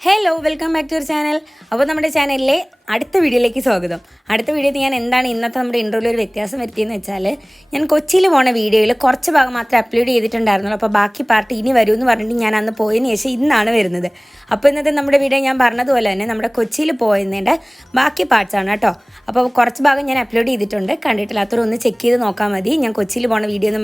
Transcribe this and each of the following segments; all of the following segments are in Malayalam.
Hello welcome back to your channel അപ്പോൾ നമ്മുടെ ചാനലിലെ അടുത്ത വീഡിയോയിലേക്ക് സ്വാഗതം. അടുത്ത വീഡിയോയിൽ ഞാൻ എന്താണ് ഇന്നത്തെ നമ്മുടെ ഇന്റർവ്യൂവിൽ ഒരു വ്യത്യാസം വരുത്തിയെന്ന് വെച്ചാൽ ഞാൻ കൊച്ചിയിൽ പോണ വീഡിയോയിൽ കുറച്ച് ഭാഗം മാത്രമേ അപ്ലോഡ് ചെയ്തിട്ടുണ്ടായിരുന്നുള്ളൂ. അപ്പോൾ ബാക്കി പാർട്ട് ഇനി വരൂ എന്ന് പറഞ്ഞിട്ട് ഞാൻ അന്ന് പോയതിന് ശേഷം ഇന്നാണ് വരുന്നത്. അപ്പോൾ ഇന്നത്തെ നമ്മുടെ വീഡിയോ ഞാൻ പറഞ്ഞതുപോലെ തന്നെ നമ്മുടെ കൊച്ചിയിൽ പോയതിന്റെ ബാക്കി പാർട്സ് ആണ് കേട്ടോ. അപ്പോൾ കുറച്ച് ഭാഗം ഞാൻ അപ്ലോഡ് ചെയ്തിട്ടുണ്ട്. കണ്ടിട്ടില്ലാത്തവർ ഒന്ന് ചെക്ക് ചെയ്ത് നോക്കാൻ മതി. ഞാൻ കൊച്ചിയിൽ പോണ വീഡിയോ എന്ന്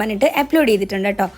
പറഞ്ഞിട്ട് അപ്ലോഡ് ചെയ്തിട്ടുണ്ട് കേട്ടോ.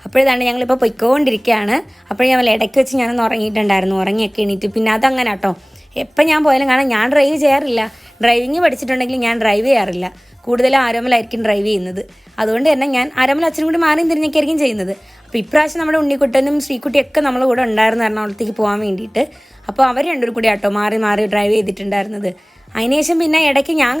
അപ്പോഴതാണ് ഞങ്ങളിപ്പോൾ പൊയ്ക്കൊണ്ടിരിക്കുകയാണ് അപ്പോൾ ഞാൻ ഇടയ്ക്ക് വെച്ച് ഞാനൊന്ന് ഉറങ്ങിയിട്ടുണ്ടായിരുന്നു. ഉറങ്ങിയൊക്കെ എണീറ്റ്. പിന്നെ അതങ്ങനെ കേട്ടോ. എപ്പോൾ ഞാൻ പോയാലും കാരണം ഞാൻ ഡ്രൈവ് ചെയ്യാറില്ല. ഡ്രൈവിങ് പഠിച്ചിട്ടുണ്ടെങ്കിൽ ഞാൻ ഡ്രൈവ് ചെയ്യാറില്ല. കൂടുതലും ആരോമലായിരിക്കും ഡ്രൈവ് ചെയ്യുന്നത്. അതുകൊണ്ട് തന്നെ ഞാൻ ആരോമൽ അച്ഛനും കൂടി മാറിയും തിരിഞ്ഞൊക്കെ ആയിരിക്കും ചെയ്യുന്നത്. അപ്പോൾ ഇപ്രാവശ്യം നമ്മുടെ ഉണ്ണിക്കുട്ടനും ശ്രീക്കുട്ടിയൊക്കെ നമ്മളെ കൂടെ ഉണ്ടായിരുന്നു എറണാകുളത്തേക്ക് പോകാൻ വേണ്ടിയിട്ട്. അപ്പോൾ അവർ രണ്ടുപേരും കൂടി ആട്ടോ മാറി മാറി ഡ്രൈവ് ചെയ്തിട്ടുണ്ടായിരുന്നത്. അതിനുശേഷം പിന്നെ ഇടയ്ക്ക് ഞാൻ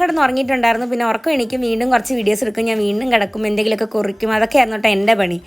കിടന്ന് ഉറങ്ങിയിട്ടുണ്ടായിരുന്നു. പിന്നെ ഉറക്കം എണീക്കും. വീണ്ടും കുറച്ച് വീഡിയോസ് എടുക്കും. ഞാൻ വീണ്ടും കിടക്കും. എന്തെങ്കിലുമൊക്കെ കുറിക്കും. അതൊക്കെയായിരുന്നു കേട്ടോ എന്റെ പണി.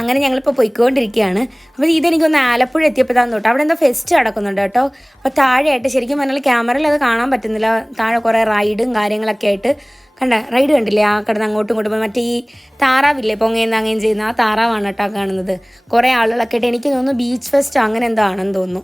അങ്ങനെ ഞങ്ങളിപ്പോൾ പോയിക്കൊണ്ടിരിക്കുകയാണ്. അപ്പോൾ ഇതെനിക്കൊന്ന് ആലപ്പുഴ എത്തിയപ്പോഴാണ് തൊട്ട് അവിടെ എന്തോ ഫെസ്റ്റ് നടക്കുന്നുണ്ട് കേട്ടോ. അപ്പോൾ താഴെയായിട്ട് ശരിക്കും പറഞ്ഞാൽ ക്യാമറയിൽ അത് കാണാൻ പറ്റുന്നില്ല. താഴെ കുറേ റൈഡും കാര്യങ്ങളൊക്കെ ആയിട്ട് കണ്ട റൈഡ് കണ്ടില്ലേ? ആ കിടന്ന് അങ്ങോട്ടും ഇങ്ങോട്ടും മറ്റേ ഈ താറാവില്ലേ? പൊങ്ങയും താങ്ങയും ചെയ്യുന്ന ആ താറാവാണ് കേട്ടോ കാണുന്നത്. കുറേ ആളുകളൊക്കെ ആയിട്ട് എനിക്ക് തോന്നുന്നു ബീച്ച് ഫെസ്റ്റ് അങ്ങനെ എന്താണെന്ന് തോന്നുന്നു.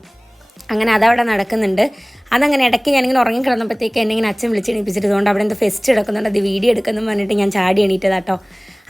അങ്ങനെ അതവിടെ നടക്കുന്നുണ്ട്. അതങ്ങനെ ഇടയ്ക്ക് ഞാനിങ്ങനെ ഉറങ്ങിക്കിടന്നപ്പോഴത്തേക്ക് എന്നെ ഇങ്ങനെ അച്ഛൻ വിളിച്ചെണീപ്പിച്ചിട്ട് അതുകൊണ്ട് അവിടെ എന്തോ ഫെസ്റ്റ് എടുക്കുന്നുണ്ട് അത് വീഡിയോ എടുക്കുന്നു പറഞ്ഞിട്ട് ഞാൻ ചാടി എണീറ്റതാട്ടോ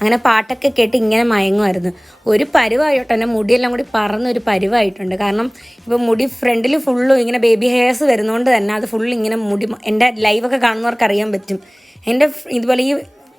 അങ്ങനെ പാട്ടൊക്കെ കേട്ട് ഇങ്ങനെ മയങ്ങുമായിരുന്നു. ഒരു പരുവായിട്ടോ എന്റെ മുടിയെല്ലാം കൂടി പറന്നൊരു പരുവായിട്ടുണ്ട്. കാരണം ഇപ്പോൾ മുടി ഫ്രണ്ടിൽ ഫുള്ളും ഇങ്ങനെ ബേബി ഹെയർസ് വരുന്നതുകൊണ്ട് തന്നെ അത് ഫുള്ള് ഇങ്ങനെ മുടി എന്റെ ലൈവൊക്കെ കാണുന്നവർക്ക് അറിയാൻ പറ്റും. എന്റെ ഇതുപോലെ ഈ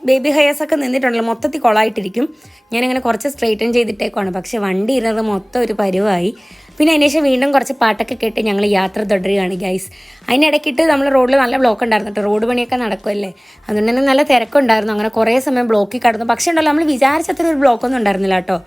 ബേബി ഹെയർസ് ഒക്കെ നിന്നിട്ടുണ്ടല്ലോ മൊത്തത്തിൽ കൊളായിട്ടിരിക്കും. ഞാനിങ്ങനെ കുറച്ച് സ്ട്രെയിറ്റൻ ചെയ്തിട്ടേക്കുവാണ്. പക്ഷേ വണ്ടി ഇരുന്നത് മൊത്തം ഒരു പരുവായി. പിന്നെ അതിന് ശേഷം വീണ്ടും കുറച്ച് പാട്ടൊക്കെ കേട്ട് ഞങ്ങൾ യാത്ര തുടരുകയാണ് ഗൈസ് അതിനിടയ്ക്കിട്ട് നമ്മൾ റോഡിൽ നല്ല ബ്ലോക്ക് ഉണ്ടായിരുന്നു കേട്ടോ. റോഡ് പണിയൊക്കെ നടക്കുമല്ലേ അതുകൊണ്ട് തന്നെ നല്ല തിരക്കുണ്ടായിരുന്നു. അങ്ങനെ കുറേ സമയം ബ്ലോക്കിൽ കിടന്നു. പക്ഷേ ഉണ്ടല്ലോ നമ്മൾ വിചാരിച്ചത്ര ഒരു ബ്ലോക്കൊന്നും ഉണ്ടായിരുന്നില്ല കേട്ടോ.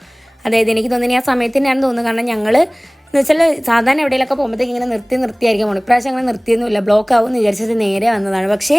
അതായത് എനിക്ക് തോന്നുന്നു ആ സമയത്ത് തന്നെയാണെന്ന് തോന്നുന്നു. കാരണം ഞങ്ങൾ എന്ന് വെച്ചാൽ സാധാരണ എവിടെയെങ്കിലൊക്കെ പോകുമ്പോഴത്തേക്ക് ഇങ്ങനെ നിർത്തി നിർത്തിയായിരിക്കും. പോകണം ഇപ്രാവശ്യം അങ്ങനെ നിർത്തിയൊന്നുമില്ല. ബ്ലോക്ക് ആവും എന്ന് വിചാരിച്ചത് നേരെ വന്നതാണ്. പക്ഷേ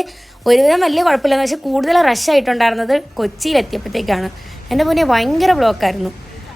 ഒരുവിധം വലിയ കുഴപ്പമില്ല പക്ഷേ കൂടുതൽ റഷ് ആയിട്ടുണ്ടായിരുന്നത് കൊച്ചിയിലെത്തിയപ്പോഴത്തേക്കാണ്. എന്റെ മുന്നേ ഭയങ്കര ബ്ലോക്കായിരുന്നു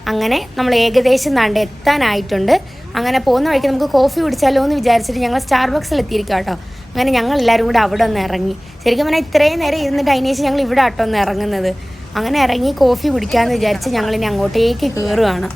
അങ്ങനെ നമ്മൾ ഏകദേശം താണ്ട് എത്താനായിട്ടുണ്ട്. അങ്ങനെ പോകുന്ന വഴിക്ക് നമുക്ക് കോഫി കുടിച്ചാലോ എന്ന് വിചാരിച്ചിട്ട് ഞങ്ങൾ സ്റ്റാർബക്സിൽ എത്തിയിരിക്കാം കേട്ടോ അങ്ങനെ ഞങ്ങൾ എല്ലാവരും കൂടെ അവിടെ ഒന്ന് ഇറങ്ങി. ശരിക്കും പറഞ്ഞാൽ ഇത്രയും നേരം ഇരുന്നിട്ട് അതിനേശം ഞങ്ങൾ ഇവിടെ ആട്ടോ ഒന്ന് ഇറങ്ങുന്നത്. അങ്ങനെ ഇറങ്ങി കോഫി കുടിക്കാമെന്ന് വിചാരിച്ച് ഞങ്ങളിനി അങ്ങോട്ടേക്ക് കയറുകയാണ്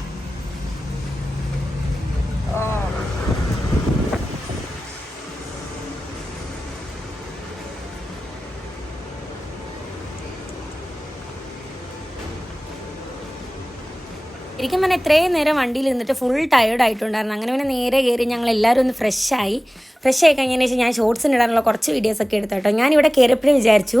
ശരിക്കും പറഞ്ഞാൽ ഇത്രയും നേരം വണ്ടിയിൽ നിന്നിട്ട് ഫുൾ ടയേർഡ് ആയിട്ടുണ്ടായിരുന്നു. അങ്ങനെ പിന്നെ നേരെ കയറി ഞങ്ങൾ എല്ലാവരും ഒന്ന് ഫ്രഷ് ആയി. ഫ്രഷ് ആയി കഴിഞ്ഞതിന് ശേഷം ഞാൻ ഷോർട്സിന് ഇടാനുള്ള കുറച്ച് വീഡിയോസ് ഒക്കെ എടുത്തു കേട്ടോ. ഞാൻ ഇവിടെ കയറിയപ്പോഴേ വിചാരിച്ചു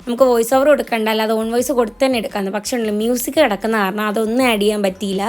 നമുക്ക് വോയിസ് ഓവർ കൊടുക്കണ്ട അല്ലാതെ ഓൺ വോയിസ് കൊടുത്ത് തന്നെ എടുക്കാമെന്ന് പക്ഷേ ഉണ്ടല്ലോ മ്യൂസിക് കിടക്കുന്ന കാരണം അതൊന്നും ആഡ് ചെയ്യാൻ പറ്റിയില്ല.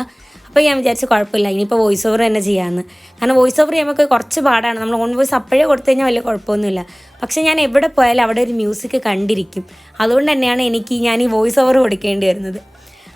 അപ്പോൾ ഞാൻ വിചാരിച്ചു കുഴപ്പമില്ല ഇനിയിപ്പോൾ വോയിസ് ഓവർ തന്നെ ചെയ്യാമെന്ന് കാരണം വോയിസ് ഓവർ നമുക്ക് കുറച്ച് പാടാണ്. നമ്മൾ ഓൺ വോയിസ് അപ്പോഴേ കൊടുത്തു കഴിഞ്ഞാൽ വലിയ കുഴപ്പമൊന്നുമില്ല. പക്ഷേ ഞാൻ എവിടെ പോയാലും അവിടെ ഒരു മ്യൂസിക് കണ്ടിരിക്കും. അതുകൊണ്ട് തന്നെയാണ് എനിക്ക് ഞാൻ ഈ വോയിസ് ഓവർ കൊടുക്കേണ്ടി വരുന്നത്.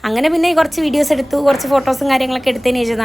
അങ്ങനെ പിന്നെ കുറച്ച് വീഡിയോസ് എടുത്തു കുറച്ച് ഫോട്ടോസും കാര്യങ്ങളൊക്കെ എടുത്തതിന് ശേഷം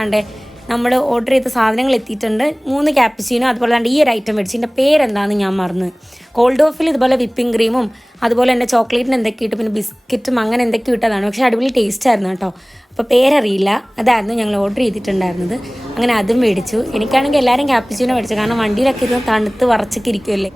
നമ്മൾ ഓർഡർ ചെയ്ത സാധനങ്ങൾ എത്തിയിട്ടുണ്ട്. മൂന്ന് ക്യാപ്സീനും അതുപോലെ തന്നെ ഈ ഒരു ഐറ്റം മേടിച്ചു. ഇതിന്റെ പേരെന്താണെന്ന് ഞാൻ മറന്നു. കോൾഡ് ഓഫിൽ ഇതുപോലെ വിപ്പിംഗ് ക്രീമും അതുപോലെ തന്നെ ചോക്ലേറ്റിന് എന്തൊക്കെ ഇട്ട് പിന്നെ ബിസ്ക്കറ്റും അങ്ങനെ എന്തൊക്കെ ഇട്ടതാണ്. പക്ഷേ അടിപൊളി ടേസ്റ്റ് ആയിരുന്നു കേട്ടോ. അപ്പോൾ പേരറിയില്ല. അതായിരുന്നു ഞങ്ങൾ ഓർഡർ ചെയ്തിട്ടുണ്ടായിരുന്നത്. അങ്ങനെ അതും മേടിച്ചു. എനിക്കാണെങ്കിൽ എല്ലാവരും ക്യാപ്സീനോ മേടിച്ചു. കാരണം വണ്ടിയിലൊക്കെ ഇരുന്ന് തണുത്ത് വറച്ചൊക്കെ ഇരിക്കുമല്ലേ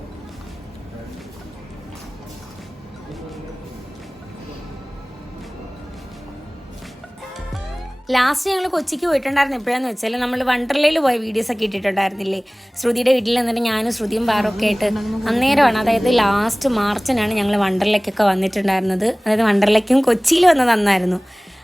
ലാസ്റ്റ് ഞങ്ങൾ കൊച്ചിക്ക് പോയിട്ടുണ്ടായിരുന്നു. എപ്പോഴാന്ന് വെച്ചാൽ നമ്മൾ വണ്ടർലയിൽ പോയ വീഡിയോസ് ഒക്കെ ഇട്ടിട്ടുണ്ടായിരുന്നില്ലേ? ശ്രുതിയുടെ വീട്ടിൽ നിന്നിട്ട് ഞാനും ശ്രുതിയും ബാറൊക്കെ ആയിട്ട് അന്നേരമാണ്. അതായത് ലാസ്റ്റ് മാർച്ചിനാണ് ഞങ്ങൾ വണ്ടർലയ്ക്കൊക്കെ വന്നിട്ടുണ്ടായിരുന്നത്. അതായത് വണ്ടർലയ്ക്കും കൊച്ചിയിൽ വന്നത് അന്നായിരുന്നു.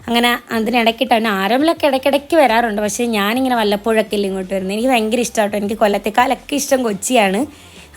അങ്ങനെ അതിനിടയ്ക്കിട്ടാണ് ആരംഭിലൊക്കെ ഇടയ്ക്കിടയ്ക്ക് വരാറുണ്ട്. പക്ഷേ ഞാനിങ്ങനെ വല്ലപ്പോഴൊക്കെ ഇല്ല ഇങ്ങോട്ട് വരുന്നത്. എനിക്ക് ഭയങ്കര ഇഷ്ടമാട്ടോ എനിക്ക് കൊല്ലത്തേക്കാളൊക്കെ ഇഷ്ടം കൊച്ചിയാണ്.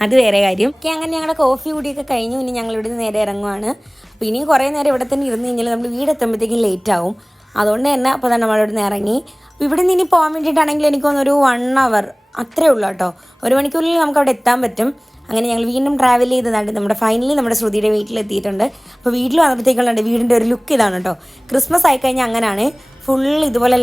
അത് വേറെ കാര്യം. ഒക്കെ അങ്ങനെ ഞങ്ങളുടെ കോഫി കൂടിയൊക്കെ കഴിഞ്ഞു. ഇനി ഞങ്ങൾ ഇവിടുന്ന് നേരെ ഇറങ്ങുവാണ്. അപ്പോൾ ഇനിയും കുറേ നേരം ഇവിടെ തന്നെ ഇരുന്ന് കഴിഞ്ഞാൽ നമ്മൾ വീടെത്തുമ്പോഴത്തേക്കും ലേറ്റ് ആവും. അതുകൊണ്ട് തന്നെ അപ്പോൾ തന്നെ നമ്മൾ നിന്ന് ഇറങ്ങി. ഇവിടെ നിന്ന് ഇനി പോകാൻ വേണ്ടിയിട്ടാണെങ്കിൽ എനിക്ക് തോന്നുന്നു ഒരു വൺ അവർ അത്രേ ഉള്ളൂ കേട്ടോ. ഒരു മണിക്കൂറിൽ നമുക്ക് അവിടെ എത്താൻ പറ്റും. അങ്ങനെ ഞങ്ങൾ വീണ്ടും ട്രാവൽ ചെയ്തതാണ് നമ്മുടെ ഫൈനലി നമ്മുടെ ശ്രുതിയുടെ വീട്ടിലെത്തിയിട്ടുണ്ട്. അപ്പോൾ വീട്ടിൽ വന്നപ്പോഴത്തേക്കുള്ള വീടിന്റെ ഒരു ലുക്ക് ഇതാണ് കേട്ടോ. ക്രിസ്മസ് ആയി കഴിഞ്ഞാൽ അങ്ങനെയാണ് ഫുൾ ഇതുപോലെ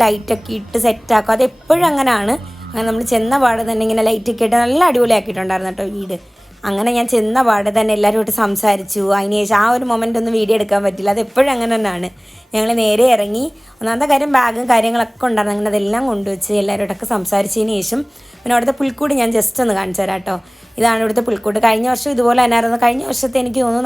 ലൈറ്റൊക്കെ ഇട്ട് സെറ്റാക്കും അത് എപ്പോഴും അങ്ങനെയാണ് അങ്ങനെ നമ്മൾ ചെന്ന പാടെ തന്നെ ഇങ്ങനെ ലൈറ്റൊക്കെ ഇട്ട് നല്ല അടിപൊളിയാക്കിയിട്ടുണ്ടായിരുന്നു കേട്ടോ വീട്. അങ്ങനെ ഞാൻ ചെന്ന പാടെ തന്നെ എല്ലാവരുമായിട്ട് സംസാരിച്ചു. അതിന് ശേഷം ആ ഒരു മൊമെന്റ് ഒന്നും വീഡിയോ എടുക്കാൻ പറ്റില്ല. അത് എപ്പോഴും അങ്ങനെ തന്നെയാണ്. ഞങ്ങൾ നേരെ ഇറങ്ങി. ഒന്നാമത്തെ കാര്യം ബാഗും കാര്യങ്ങളൊക്കെ ഉണ്ടായിരുന്നു. അങ്ങനെ അതെല്ലാം കൊണ്ടുവച്ച് എല്ലാവരോടൊക്കെ സംസാരിച്ചതിന് ശേഷം പിന്നെ അവിടുത്തെ പുൽക്കൂട് ഞാൻ ജസ്റ്റ് ഒന്ന് കാണിച്ചു തരാം കേട്ടോ. ഇതാണ് ഇവിടുത്തെ പുൽക്കൂട്. കഴിഞ്ഞ വർഷം ഇതുപോലെ തന്നെയായിരുന്നു. കഴിഞ്ഞ വർഷത്തെ എനിക്ക് തോന്നുന്നു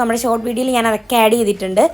നമ്മുടെ ഷോർട്ട് വീഡിയോയിൽ ഞാൻ അതൊക്കെ ആഡ് ചെയ്തിട്ടുണ്ട്.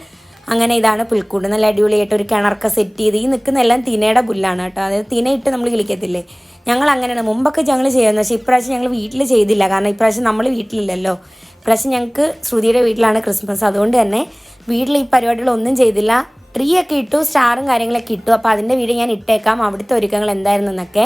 അങ്ങനെ ഇതാണ് പുൽക്കൂട്. നല്ല അടിപൊളിയായിട്ട് ഒരു കിണറൊക്കെ സെറ്റ് ചെയ്ത് ഈ നിൽക്കുന്ന എല്ലാം തിനയുടെ പുല്ലാണ് കേട്ടോ. അതായത് തിനയിട്ട് നമ്മൾ കിളിക്കത്തില്ലേ? ഞങ്ങൾ അങ്ങനെയാണ് മുമ്പൊക്കെ ഞങ്ങൾ ചെയ്യുന്നത് പക്ഷേ ഇപ്രാവശ്യം ഞങ്ങൾ വീട്ടിൽ ചെയ്തില്ല. കാരണം ഇപ്രാവശ്യം നമ്മൾ വീട്ടിലില്ലല്ലോ. ഇപ്രാവശ്യം ഞങ്ങൾക്ക് ശ്രുതിയുടെ വീട്ടിലാണ് ക്രിസ്മസ്. അതുകൊണ്ട് തന്നെ വീട്ടിൽ ഈ പരിപാടികളൊന്നും ചെയ്തില്ല. ട്രീ ഒക്കെ ഇട്ടു സ്റ്റാറും കാര്യങ്ങളൊക്കെ ഇട്ടു. അപ്പോൾ അതിന്റെ വീഡിയോ ഞാൻ ഇട്ടേക്കാം. അവിടുത്തെ ഒരുക്കങ്ങൾ എന്തായിരുന്നു എന്നൊക്കെ.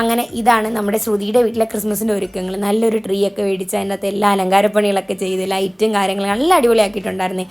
അങ്ങനെ ഇതാണ് നമ്മുടെ ശ്രുതിയുടെ വീട്ടിലെ ക്രിസ്മസിന്റെ ഒരുക്കങ്ങൾ. നല്ലൊരു ട്രീ ഒക്കെ മേടിച്ച് അതിന്റെ അകത്ത് എല്ലാ അലങ്കാരപ്പണികളൊക്കെ ചെയ്ത് ലൈറ്റും കാര്യങ്ങളും നല്ല അടിപൊളിയാക്കിയിട്ടുണ്ടായിരുന്നേ.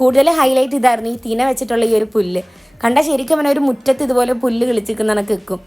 കൂടുതൽ ഹൈലൈറ്റ് ഇതായിരുന്നു. ഈ തിന വെച്ചിട്ടുള്ള ഈ ഒരു പുല്ല്. കണ്ടാൽ ശരിക്കും പറഞ്ഞാൽ ഒരു മുറ്റത്ത് ഇതുപോലെ പുല്ല് കിളിച്ചിരിക്കുന്ന കണക്ക് നിൽക്കും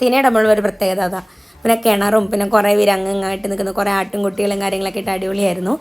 തിനയുടെ നമ്മളുടെ ഒരു പ്രത്യേകത അതാ. പിന്നെ കിണറും പിന്നെ കുറേ പേര് അങ്ങായിട്ട് നിൽക്കുന്ന. കുറേ ആട്ടുംകുട്ടികളും കാര്യങ്ങളൊക്കെ ഇട്ട് അടിപൊളിയായിരുന്നു.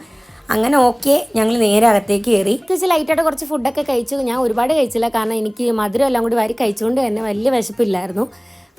അങ്ങനെ ഓക്കെ ഞങ്ങൾ നേരെ അകത്തേക്ക് കയറി. കുറച്ച് ലൈറ്റായിട്ട് കുറച്ച് ഫുഡൊക്കെ കഴിച്ചു. ഞാൻ ഒരുപാട് കഴിച്ചില്ല. കാരണം എനിക്ക് മധുരം എല്ലാം കൂടി വാരി കഴിച്ചുകൊണ്ട് തന്നെ വലിയ വിശപ്പില്ലായിരുന്നു.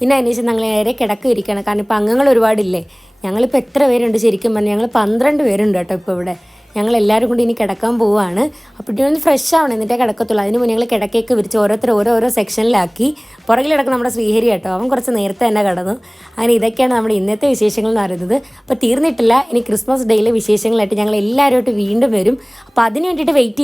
പിന്നെ അതിന് ശേഷം ഞങ്ങൾ നേരെ കിടക്ക ഇരിക്കണം കാരണം ഇപ്പോൾ അംഗങ്ങൾ ഒരുപാടില്ലേ? ഞങ്ങളിപ്പോൾ എത്ര പേരുണ്ട്? ശരിക്കും പറഞ്ഞാൽ ഞങ്ങൾ പന്ത്രണ്ട് പേരുണ്ട് കേട്ടോ ഇപ്പോൾ ഇവിടെ. ഞങ്ങൾ എല്ലാവരും കൂടി ഇനി കിടക്കാൻ പോവുകയാണ് അപ്പോൾ ഒന്ന് ഫ്രഷ് ആവണം എന്നിട്ടേ കിടക്കത്തുള്ളൂ. അതിന് മുന്നേ ഞങ്ങൾ കിടക്കയൊക്കെ വിരിച്ച് ഓരോരുത്തർ ഓരോരോ സെക്ഷനിലാക്കി പുറകിൽ കിടക്കുന്ന നമ്മുടെ ശ്രീഹരി കേട്ടോ അവൻ കുറച്ച് നേരത്തെ തന്നെ കിടന്നു. അങ്ങനെ ഇതൊക്കെയാണ് നമ്മുടെ ഇന്നത്തെ വിശേഷങ്ങൾ എന്ന് പറയുന്നത്. അപ്പോൾ തീർന്നിട്ടില്ല ഇനി ക്രിസ്മസ് ഡേയിലെ വിശേഷങ്ങളായിട്ട് ഞങ്ങൾ എല്ലാവരുമായിട്ട് വീണ്ടും വരും. അപ്പോൾ അതിന് വേണ്ടിയിട്ട് വെയിറ്റ്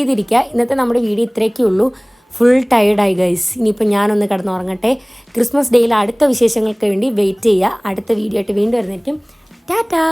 ചെയ്തിരിക്കുക. ഇന്നത്തെ നമ്മുടെ വീഡിയോ ഇത്രയൊക്കെ ഉള്ളൂ. ഫുൾ ടയർഡായി ഗൈസ് ഇനിയിപ്പോൾ ഞാനൊന്ന് കിടന്ന് ഉറങ്ങട്ടെ ക്രിസ്മസ് ഡേയിലെ അടുത്ത വിശേഷങ്ങൾക്ക് വേണ്ടി വെയിറ്റ് ചെയ്യുക. അടുത്ത വീഡിയോ ആയിട്ട് വീണ്ടും വരുന്നിട്ടും ടാറ്റാ!